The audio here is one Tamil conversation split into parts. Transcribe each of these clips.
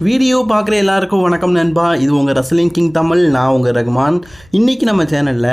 வீடியோ பார்க்குற எல்லாருக்கும் வணக்கம் நண்பா. இது உங்கள் ரசலிங் கிங் தமிழ் நான் உங்கள் ரகுமான் இன்றைக்கி நம்ம சேனலில்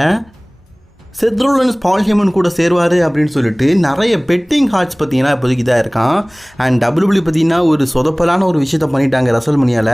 செத்ரோலன்ஸ் பால்ஹேமன் கூட சேருவார் அப்படின்னு சொல்லிட்டு நிறைய பெட்டிங் ஹார்ட்ஸ் பார்த்தீங்கன்னா இப்போதைக்கு இதாக இருக்கான். அண்ட் டபிள்யூபிள்யூ பார்த்தீங்கன்னா ஒரு சொதப்பலான ஒரு விஷயத்தை பண்ணிட்டாங்க ரசல் மணியால்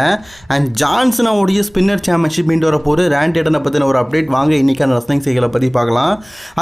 அண்ட் ஜான்சனாவுடைய ஸ்பின்னர் சாம்பியன்ஷிப் மீண்டு வர போகிற ரேண்டேட்டனை பற்றின ஒரு அப்டேட் வாங்க இன்றைக்கான ரசனிங் செய்களை பற்றி பார்க்கலாம்.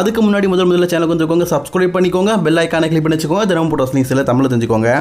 அதுக்கு முன்னாடி முதல் முதல்ல சேனல் வந்துருக்கோங்க சப்ஸ்கிரைப் பண்ணிக்கோங்க. பெல் ஐக்கானை கிளிக் பண்ணி வச்சுக்கோங்க. தினமும் போட்ட ரசலிங் சில தமிழ் தெரிஞ்சுக்கோங்க.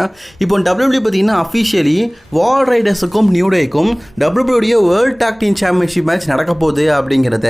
இப்போ டபிள்யூபிள்யூ பார்த்தீங்கன்னா அஃபிஷியலி வால் ரைடர்ஸுக்கும் நியூ டேக்கும் டபிள்யூபிள்யூடைய world tag team championship match நடக்க போகுது அப்படிங்கிறத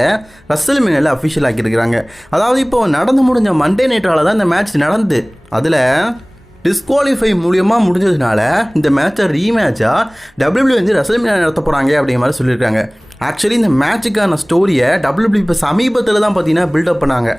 ரசல் மினில் அஃபிஷியல் ஆக்கியிருக்கிறாங்க. அதாவது இப்போ நடந்து முடிஞ்ச மண்டே நைட்டால் தான் இந்த மேட்ச் நடந்து. அதில் டிஸ்குவாலிஃபை மூலியமாக முடிஞ்சதுனால இந்த மேட்சை ரீமேட்சாக டபிள்யூபிள்யூ வந்து ரசல்மியா நடத்த போகிறாங்க அப்படிங்கிற மாதிரி சொல்லியிருக்காங்க. ஆக்சுவலி இந்த மேட்சுக்கான ஸ்டோரியை டபிள்யூபிள்யூ இப்போ சமீபத்தில் தான் பார்த்தீங்கன்னா பில்டப் பண்ணாங்க.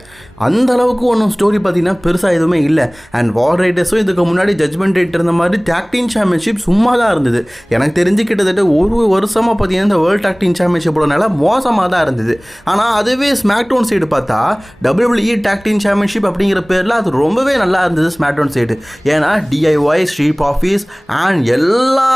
அந்த அளவுக்கு ஒன்றும் ஸ்டோரி பார்த்தீங்கன்னா பெருசாக எதுவுமே இல்லை. அண்ட் வால் ரைடர்ஸும் இதுக்கு முன்னாடி ஜட்மெண்ட் ரேட் இருந்த மாதிரி டாக்டின் சாம்பியன்ஷிப் சும்மா தான் இருந்தது. எனக்கு தெரிஞ்சு கிட்டத்தட்ட ஒரு வருஷமாக பார்த்தீங்கன்னா இந்த வேர்ல்ட் டாக்டின் சாம்பியன்ஷிப்போட நில மோசமாக தான் இருந்தது. ஆனால் அதுவே ஸ்மாக்டவுன் சைடு பார்த்தா டபிள்யூபிள்யூ டாக்டின் சாம்பியன்ஷிப் அப்படிங்கிற பேரில் அது ரொம்பவே நல்லா இருந்தது ஸ்மாக்டவுன் சைடு ஏன்னா டிஐஒய் ஸ்ட்ரீப் ஆஃபீஸ் அண்ட் எல்லா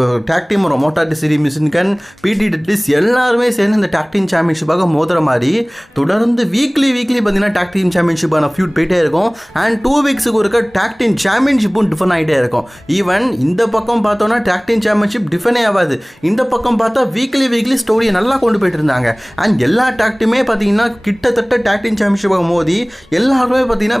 tag team motor city machine gun பிடி டெட்டிஸ் எல்லாருமே சேர்ந்து இந்த டாக்டின் சாம்பியன்ஷிப்பாக மோதுற மாதிரி தொடர்ந்து வீக்லி வீக்லி பார்த்தீங்கன்னா டேக் டீம் சாம்பியன்ஷிப்பான ஃபியூட் போயிட்டே இருக்கும். அண்ட் டூ வீக்ஸுக்கு ஒருக்க டேக் டீம் சாம்பியன்ஷிப்பும் டிஃபன் ஆகிட்டே இருக்கும். ஈவன் இந்த பக்கம் பார்த்தோன்னா டேக் டீம் சாம்பியன்ஷிப் டிஃபனே ஆகாது. இந்த பக்கம் பார்த்தா வீக்லி வீக்லி ஸ்டோரியை நல்லா கொண்டு போயிட்டு இருந்தாங்க. அண்ட் எல்லா டேக் டீமே பார்த்தீங்கன்னா கிட்டத்தட்ட டேக் டீம் சாம்பியன்ஷிப்பாக மோதி எல்லாருமே பார்த்தீங்கன்னா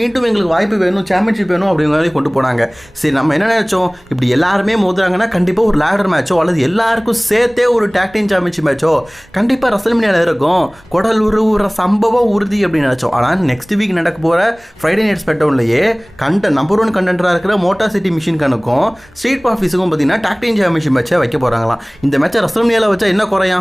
மீண்டும் எங்களுக்கு வாய்ப்பு வேணும் சாம்பியன்ஷிப் வேணும் அப்படிங்கிற மாதிரி கொண்டு போனாங்க. சரி நம்ம என்ன நினைச்சோம்? இப்படி எல்லாருமே மோதுறாங்கன்னா கண்டிப்பாக ஒரு லேடர் மேட்சோ அல்லது எல்லாருக்கும் சேர்த்தே ஒரு டேக் டீம் சாம்பியன்ஷிப் மேட்சோ கண்டிப்பாக ரசல்மினியாவில் இருக்கும். குடல் உருவுற சம்பவம் உறுதி அப்படின்னு நினச்சோம். ஆனால் நெக்ஸ்ட் வீக் நடக்க போகிற ஃப்ரைடே நைட் ஸ்பெட்டவுன்லேயே கண்டென்ட் நம்பர் ஒன் கண்டென்டராக இருக்கிற மோட்டார் சிட்டி மிஷின் கணக்கும் ஸ்ட்ரீட் ஆஃபீஸுக்கும் பார்த்தீங்கன்னா டாக்டின் சாம்பியன்ஷிப் மேட்சை வைக்க போகிறாங்களாம் இந்த மேட்சை ரசல்மினியாவில் வச்சா என்ன குறையா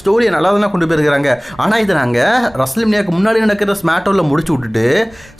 ஸ்டோரியை நல்லா தானே கொண்டு போயிருக்கிறாங்க. ஆனால் இதை நாங்கள் ரசல்மினியாவுக்கு முன்னாடி நடக்கிற ஸ்மாட்டோவில் முடிச்சு விட்டுட்டு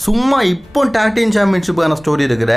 சும்மா இப்போ டாக்டின் சாம்பியன்ஷிப்புக்கான ஸ்டோரி இருக்கிற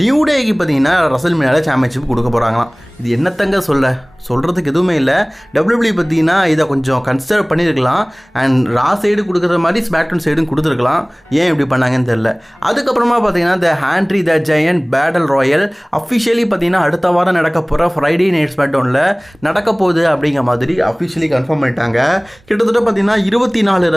நியூ டேக்கு பார்த்தீங்கன்னா ரசல்மினியாவில் சாம்பியன்ஷிப் கொடுக்க போகிறாங்களாம் இது என்னத்தங்க சொல்ல சொல்கிறதுக்கு எதுவுமே இல்லை. டபிள்யூபிள்யூ பார்த்தீங்கன்னா இதை கொஞ்சம் கன்சிடர் பண்ணியிருக்கலாம் அண்ட் ரா சைடு கொடுக்குற மாதிரி ஸ்மாக்டவுன் சைடும் கொடுத்துருக்கலாம். ஏன் இப்படி பண்ணாங்கன்னு தெரில அதுக்கப்புறமா பார்த்தீங்கன்னா the Andre the Giant battle royal officially பார்த்தீங்கன்னா அடுத்த வாரம் நடக்க போகிற ஃப்ரைடே நைட் ஸ்மாக்டவுனில் நடக்க போகுது அப்படிங்கிற மாதிரி அஃபிஷியலி கன்ஃபார்ம் பண்ணிட்டாங்க. கிட்டத்தட்ட பார்த்தீங்கன்னா இருபத்தி நாலு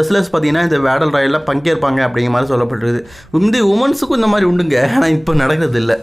ரெஸ்லர்ஸ் பார்த்தீங்கன்னா இந்த பேடல் ராயலில் பங்கேற்பாங்க அப்படிங்கிற மாதிரி சொல்லப்பட்டிருக்குது. இந்த உமன்ஸுக்கும் இந்த மாதிரி உண்டுங்க. ஆனால் இப்போ நடக்கிறது இல்லை.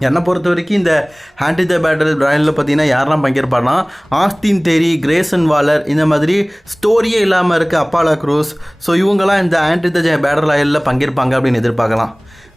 என்னை பொறுத்த வரைக்கும் இந்த ஹேண்டி த பேட்டல் பிராண்டில் பார்த்தீங்கன்னா யாரெல்லாம் பங்கேற்பார்னா ஆஸ்டின் தேரி கிரேசன் வாலர் இந்த மாதிரி ஸ்டோரியே இல்லாமல் இருக்க அப்பாலா க்ரூஸ் ஸோ இவங்கெல்லாம் இந்த ஆன்டி த பேட்டல் ராயலில் பங்கேற்பாங்க அப்படின்னு எதிர்பார்க்கலாம்.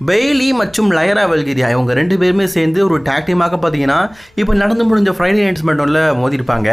பெய்லி மற்றும் லயரா வெல்கிரியா இவங்க ரெண்டு பேருமே சேர்ந்து ஒரு டாக் டீமாக பார்த்தீங்கன்னா இப்போ நடந்து முடிஞ்ச ஃப்ரைடே நைட்ஸ் மட்டும்ல மோதிருப்பாங்க.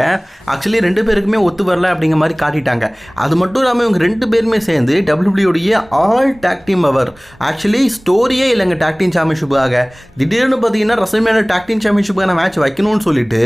ஆக்சுவலி ரெண்டு பேருக்குமே ஒத்து வரல அப்படிங்கிற மாதிரி காட்டிட்டாங்க. அது மட்டும் இல்லாமல் இவங்க ரெண்டு பேருமே சேர்ந்து டபிள்யூபிள்யூடைய ஆல் டாக் டீம் அவர் ஆக்சுவலி ஸ்டோரியே இல்லைங்க டாக் டீம் சாம்பியன்ஷிப்புக்காக திடீர்னு பார்த்தீங்கன்னா ரசல்மேன டேக் டீம் சாம்பியன்ஷிப்புக்கான மேட்ச் வைக்கணும்னு சொல்லிட்டு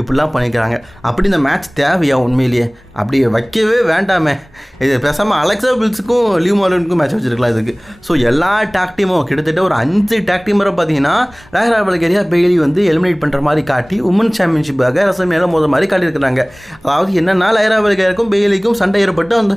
இப்படிலாம் பண்ணிக்கிறாங்க. அப்படி இந்த மேட்ச் தேவையா உண்மையிலேயே? அப்படி வைக்கவே வேண்டாமே. இது பேசாமல் அலெக்சா பில்ஸுக்கும் லீவ் மாலனுக்கும் மேட்ச் வச்சிருக்கலாம் இதுக்கு. ஸோ எல்லா டாக் டீமும் கிட்டத்தட்ட ஒரு அஞ்சு டாக் டீம் வரை பார்த்தீங்கன்னா லேகரா பல்கேரியா பெய்லி வந்து எலிமினேட் பண்ணுற மாதிரி காட்டி உமன் சாம்பியன்ஷிப்பாக ரசல்மேல மோத மாதிரி காட்டியிருக்கிறாங்க. அதாவது என்னென்னா லேகரா பல்கேரியாக்கும் பெய்லிக்கும் சண்டை ஏற்பட்டு அந்த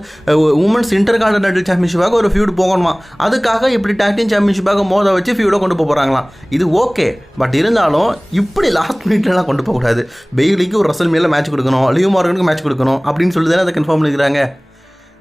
உமன்ஸ் இன்டர் கான்டினென்டல் சாம்பியன்ஷிப்பாக ஒரு ஃபியூடு போகணுமா? அதுக்காக இப்படி டாக் டீம் சாம்பியன்ஷிப்பாக மோத வச்சு ஃபியூடை கொண்டு போக போகிறாங்களாம் இது ஓகே பட் இருந்தாலும் இப்படி லாஸ்ட் மினிட்லலாம் கொண்டு போகக்கூடாது. பெய்லிக்கு ஒரு ரசல் மேலே மேட்ச் கொடுக்கணும் லியூ மார்கனுக்கு மேட்ச் கொடுக்கணும் அப்படின்னு சொல்லி தானே அதை கன்ஃபார்ம் பண்ணிக்கிறாங்க.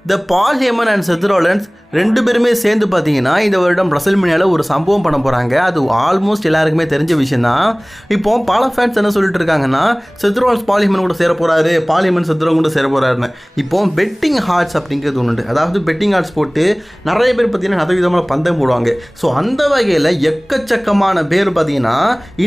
த பால் ஹேமன் அண்ட் செத்ரோலன்ஸ் ரெண்டு பேருமே சேர்ந்து பார்த்தீங்கன்னா இந்த வருடம் ரசல்மினியாவில் ஒரு சம்பவம் பண்ண போகிறாங்க அது ஆல்மோஸ்ட் எல்லாருக்குமே தெரிஞ்ச விஷயம் தான் இப்போ பல ஃபேன்ஸ் என்ன சொல்லிட்டு இருக்காங்கன்னா செத்ரோல்ஸ் பாலிமன் கூட சேர போகிறாரு பாலிமன் செத்ரோ கூட சேர போகிறாருன்னு இப்போ பெட்டிங் ஹார்ட்ஸ் அப்படிங்கிறது ஒன்று அதாவது பெட்டிங் ஹார்ட்ஸ் போட்டு நிறைய பேர் பார்த்தீங்கன்னா நிறைய விதமான பந்தம் போடுவாங்க. ஸோ அந்த வகையில் எக்கச்சக்கமான பேர் பார்த்தீங்கன்னா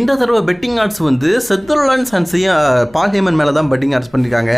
இந்த தடவை பெட்டிங் ஹார்ட்ஸ் வந்து செத்ரோலன்ஸ் அண்ட் சியா பால் ஹேமன் மேலே தான் பெட்டிங் ஹார்ட்ஸ் பண்ணியிருக்காங்க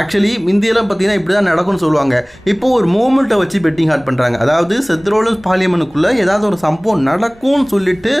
ஆக்சுவலி இந்தியெல்லாம் பார்த்தீங்கன்னா இப்படி தான் நடக்கும்னு சொல்லுவாங்க. இப்போ ஒரு மூமெண்ட்டை வச்சு பெட்டிங் ஆர்ட் பண்ணுறாங்க அதாவது செத்ரோலஸ் பார்லிமெண்ட்டுக்குள்ளே ஏதாவது ஒரு சம்பவம் நடக்கும்னு சொல்லிட்டு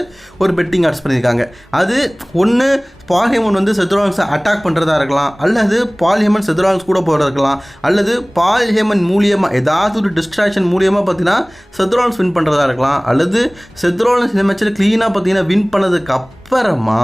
ஒரு பெட்டிங் ஆர்ட்ஸ் பண்ணியிருக்காங்க. அது ஒன்று பாலியமன் வந்து செத்ரோலன்ஸை அட்டாக் பண்ணுறதா இருக்கலாம். அல்லது பாலியமன் செத்ரோலன்ஸ் கூட போகிறதா இருக்கலாம். அல்லது பாலியமன் மூலியமாக ஏதாவது ஒரு டிஸ்ட்ராக்ஷன் மூலியமாக பார்த்தீங்கன்னா செத்ரோலன்ஸ் வின் பண்ணுறதா இருக்கலாம். அல்லது செத்ரோலன்ஸ் இந்த மேட்ச்சில் க்ளீனாக பார்த்தீங்கன்னா வின் பண்ணதுக்கு அப்புறமா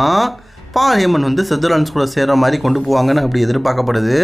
பால் ஹேமன் வந்து செதுலான்ஸ் கூட சேர்கிற மாதிரி கொண்டு போவாங்கன்னு அப்படி எதிர்பார்க்கப்படுது.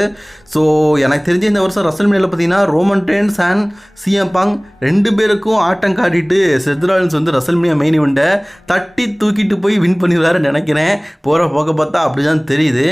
ஸோ எனக்கு தெரிஞ்ச இந்த வருஷம் ரசல் மீனில் பார்த்தீங்கன்னா Roman Reigns and CM Punk ரெண்டு பேருக்கும் ஆட்டம் காட்டிட்டு செதுரான்ஸ் வந்து ரசல் மீனியா மெயின் இவெண்ட்டை தட்டி தூக்கிட்டு போய் வின் பண்ணிடுவாருன்னு நினைக்கிறேன். போகிற போக பார்த்தா அப்படி தான் தெரியுது.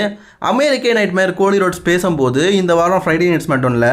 அமெரிக்க நைட் மேர் கோலி ரோட்ஸ் பேசும்போது இந்த வாரம் ஃப்ரைடே நைட்ஸ் மட்டும்ல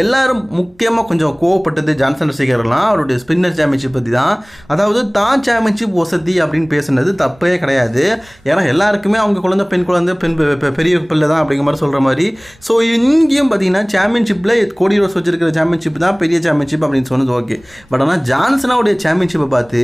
எல்லாரும் முக்கியமாக கொஞ்சம் கோவப்பட்டது ஜான்சன் ரசிகர்லாம் அவருடைய ஸ்பின்னர் சாம்பியன்ஷிப் பற்றி தான் அதாவது தான் சாம்பியன்ஷிப் வசதி அப்படின்னு பேசுனது தப்பே கிடையாது. ஏன்னா எல்லாருக்கும் அவங்க குழந்தை பெண் குழந்தை பெண் பெரிய பிள்ளை தான் அப்படிங்கிற மாதிரி சொல்கிற மாதிரி. ஸோ இங்கேயும் பார்த்தீங்கன்னா சாம்பியன்ஷிப்பில் கோடி ரோஸ் வச்சிருக்கிற சாம்பியன்ஷிப் தான் பெரிய சாம்பியன்ஷிப் அப்படின்னு சொன்னது ஓகே பட் ஆனால் ஜான்சனாவுடைய சாம்பியன்ஷிப்பை பார்த்து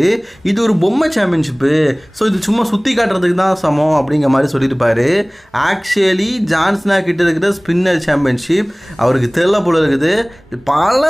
இது ஒரு பொம்மை சாம்பியன்ஷிப்பு ஸோ இது சும்மா சுற்றி காட்டுறதுக்கு தான் சமம் அப்படிங்கிற மாதிரி சொல்லியிருப்பார் ஆக்சுவலி ஜான்சனா கிட்ட இருக்கிற ஸ்பின்னர் சாம்பியன்ஷிப் அவருக்கு தெரில போல இருக்குது. பல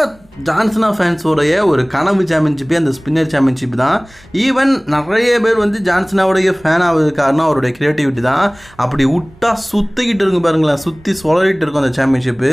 ஜான்சனா ஃபேன்ஸோடைய ஒரு கனவு சாம்பியன்ஷிப்பே அந்த ஸ்பின்னர் சாம்பியன்ஷிப் தான். ஈவன் நிறைய பேர் வந்து ஜான்சனாவுடைய ஃபேன் ஆகுது காரணம் அவருடைய விட்டு தான் அப்படி விட்டா சுற்றிக்கிட்டு இருக்கும் பாருங்களேன். சுற்றி சுழறிட்டு இருக்கும் அந்த சாம்பியன்ஷிப்பு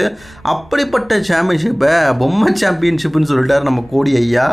அப்படிப்பட்ட சாம்பியன்ஷிப்பை பொம்மை சாம்பியன்ஷிப்னு சொல்லிட்டார் நம்ம கோடி ஐயா.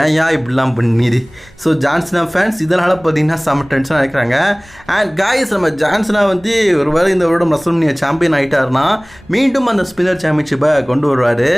ஏன் ஏன் இப்படிலாம் பண்ணிடு ஸோ ஜான்சனா ஃபேன்ஸ் இதனால் பார்த்தீங்கன்னா செம டென்ஷன் நினைக்கிறாங்க. அண்ட் காய்ஸ் நம்ம ஜான்சனா வந்து ஒரு வேளை இந்த வருடம் ரசோனியா சாம்பியன் ஆகிட்டாருன்னா மீண்டும் அந்த ஸ்பின்னர் சாம்பியன்ஷிப்பை கொண்டு வருவார்.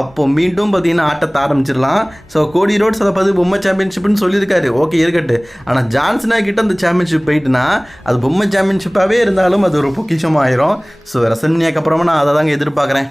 அப்போ மீண்டும் பார்த்தீங்கன்னா ஆட்டத்தை ஆரம்பிச்சிடலாம். ஸோ கோடி ரோட்ஸ் அதை பார்த்து பொம்மை சாம்பியன்ஷிப்னு சொல்லியிருக்காரு. ஓகே இருக்கட்டு ஆனால் ஜான்சனா கிட்ட அந்த சாம்பியன்ஷிப் போயிட்டுனா அது பொம்மை சாம்பியன்ஷிப்பாகவே இருந்தாலும் அது ஒரு பொக்கிஷமாக ஆயிரும் ஸோ ரசன்யாக்கு அப்புறமா நான் அதை தாங்க எதிர்பார்க்குறேன்.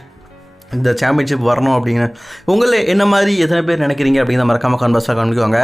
இந்த சாம்பியன்ஷிப் வரணும் அப்படின்னு உங்களை என்ன மாதிரி எத்தனை பேர் நினைக்கிறீங்க அப்படிங்கிற மறக்காம கான்வர்ஸாக காமிக்குவாங்க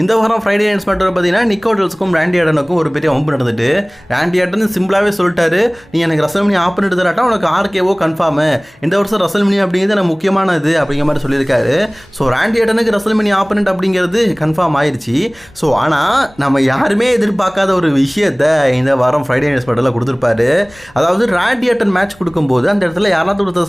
இந்த வாரம் ஃப்ரைடே நைட்ஸ் மட்டும் பார்த்தீங்கன்னா நிக்கோட்டல்ஸ்க்கும் ரேண்டி ஆடனுக்கும் ஒரு பெரிய வம்பு நடந்துட்டு ரேண்டி ஆட்டன் சிம்பிளாகவே சொல்லிட்டாரு. நீ எனக்கு ரசல்மணி ஆப்பன் எடுத்துறாட்டா உனக்கு ஆர்கேஓ கன்ஃபார்மு இந்த வருஷம் ரசல்மணி அப்படிங்கிறது எனக்கு முக்கியமானது அப்படிங்கிற மாதிரி சொல்லியிருக்காரு. ஸோ ராண்டி ஆட்டனுக்கு ரசல்மணி ஆப்பனண்ட் அப்படிங்கிறது கன்ஃபார்ம் ஆயிடுச்சு ஸோ ஆனால் நம்ம யாருமே எதிர்பார்க்காத ஒரு விஷயத்த இந்த வாரம் ஃப்ரைடே நைட்ஸ் மட்டும் கொடுத்துருப்பாரு. அதாவது ரேண்டி ஆட்டன் மேட்ச் கொடுக்கும்போது அந்த இடத்துல யாராவது கொடுத்த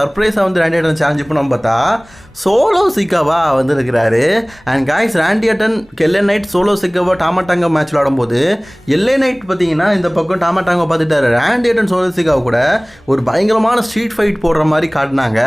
சர்ப்ரைஸாக வந்து ரேண்டி கேண்டிடேட் சேலஞ்ச் பண்ணோம் பார்த்தா சோலோ சிக்காவா வந்திருக்கிறாரு. அண்ட் காய்ஸ் ராண்டி கெல்லை கெல்லே நைட் சோலோ சிக்காவா டாமாட்டாங்க மேட்ச் விளாடும்போது எல்லே நைட் பார்த்தீங்கன்னா இந்த பக்கம் டாமாட்டாங்க பார்த்துட்டாரு. ராண்டியட்டன் சோலோ சிக்காவை கூட ஒரு பயங்கரமான ஸ்ட்ரீட் ஃபைட் போடுற மாதிரி காட்டினாங்க.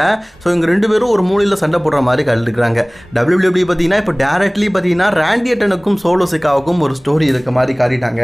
ஸோ இவங்க ரெண்டு பேரும் ஒரு மூலையில் சண்டை போடுற மாதிரி காட்டிருக்கிறாங்க டபிள்யூபிள்யூபி பார்த்தீங்கன்னா இப்போ டேரக்ட்லி பார்த்தீங்கன்னா ராண்டியட்டனுக்கும் சோலோ சிக்காவுக்கும் ஒரு ஸ்டோரி இருக்க மாதிரி காட்டிட்டாங்க.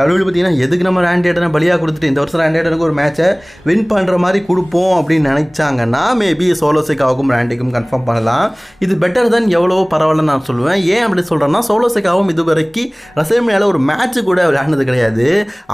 டபிள்யூ பார்த்தீங்கன்னா எதுக்கு நம்ம ராண்டியட்டனை பலியாக கொடுத்துட்டு இந்த வருஷம் ராண்டியட்டனுக்கு ஒரு மேட்சை வின் பண்ணுற மாதிரி கொடுப்போம் அப்படின்னு நினைச்சாங்கன்னா மேபி மேபி சோலோசிக்காவுக்கும் ரேண்டிக்கும் கன்ஃபார்ம் பண்ணலாம். இது பெட்டர் தென் எவ்வளவோ பரவாயில்லன்னு நான் சொல்லுவேன். ஏன் அப்படி சொல்கிறேன்னா சோலோசிக்காவும் இது வரைக்கும் ரசல்மேனியாவில் ஒரு மேட்ச் கூட விளையாடினது கிடையாது.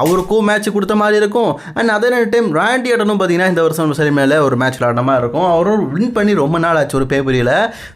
அவருக்கும் மேட்ச் கொடுத்த மாதிரி இருக்கும். அண்ட் அதே டைம் ராண்டி ஆட்டனும் பார்த்தீங்கன்னா இந்த வருஷம் ரசல்மேனில் ஒரு மேட்ச் விளையாட மாதிரி இருக்கும். அவரும் வின் பண்ணி ரொம்ப நாள் ஆச்சு ஒரு பேப்பரியில்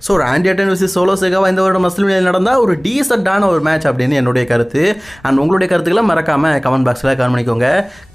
ஸோ ராண்டி ஆட்டன் விசி சோலோசிக்காவாக இந்த வருடம் ரசல்மேனியில் நடந்தால் ஒரு டீசெண்டான ஒரு மேட்ச் அப்படின்னு என்னுடைய கருத்து. அண்ட் உங்களுடைய கருத்துக்களை மறக்காமல் கமெண்ட் பாக்ஸில் கமெண்ட் பண்ணிக்கோங்க.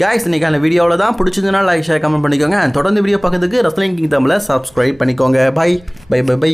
கேஸ் இன்னைக்கான வீடியோவில் தான் பிடிச்சிருந்தனால லைக் ஷேர் கமெண்ட் பண்ணிக்கோங்க. அண்ட் தொடர்ந்து வீடியோ பக்கத்துக்கு ரசலிங் கிங் தமிழை சப்ஸ்கிரைப் பண்ணிக்கோங்க பை பை பை பை